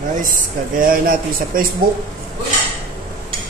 Guys, kagayahin natin sa Facebook.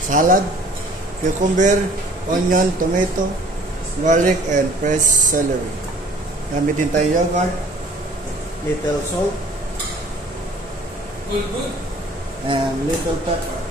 Salad, cucumber, onion, tomato, garlic, and fresh celery. Gamitin tayo yogurt, little salt, and little pepper.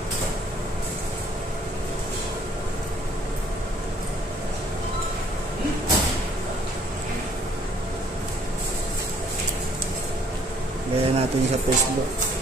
Gaya natin sa Facebook.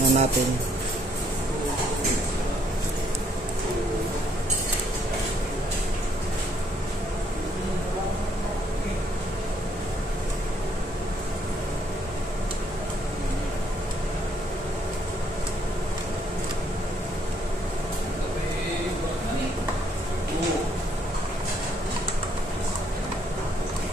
Ano natin?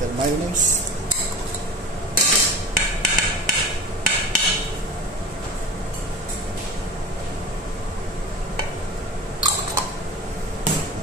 Little mayonnaise.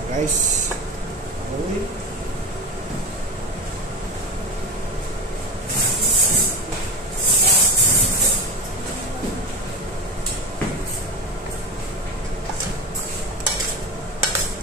Guys, Uy.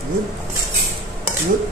Good. Good.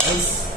Guys.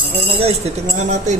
Okay na guys, titingnan na natin.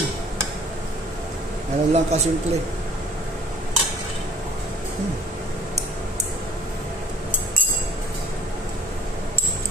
Ano lang kasimple. Hmm.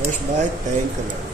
First bite, thank you Lord.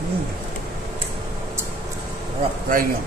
Hmm. Sarap, try nyo.